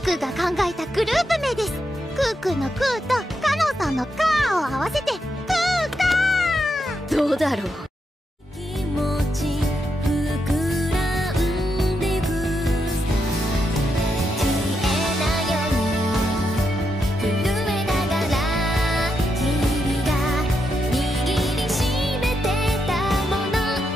クが考えたグループ名です。クークーのクーとカノンさんのカーを合わせてクーカー。どうだろう。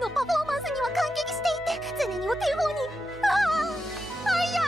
のパフォーマンスには感激していて常にお手本に。あああいや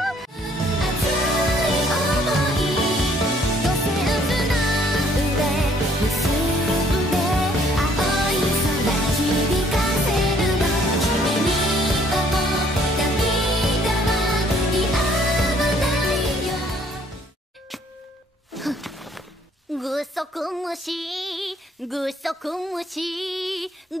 そくむし。ぐそ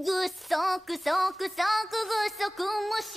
くそくそくぐそくむし。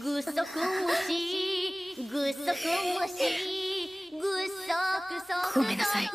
ぐそくむし。ぐそくむし。ぐそくそくごめんなさい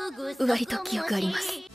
割と記憶あります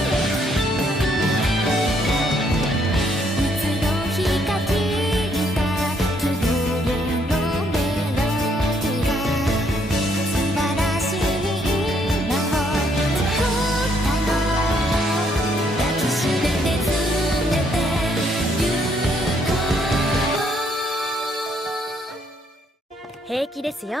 平気ですよ。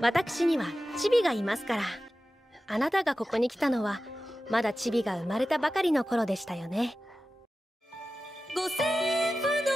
私にはチビがいますから。あなたがここに来たのはまだチビが生まれたばかりの頃でしたよね。ご政府の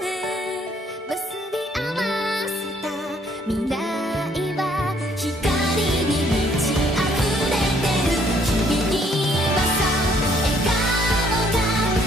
上結び合わせた未来は光に満ち溢れてる。君にはさ笑顔が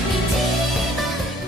一番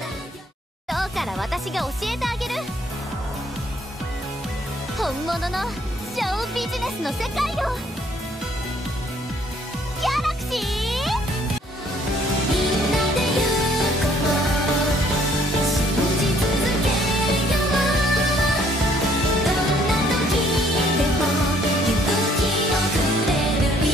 だ。よ今日から私が教えてあげる。本物のショービジネスの世界よ。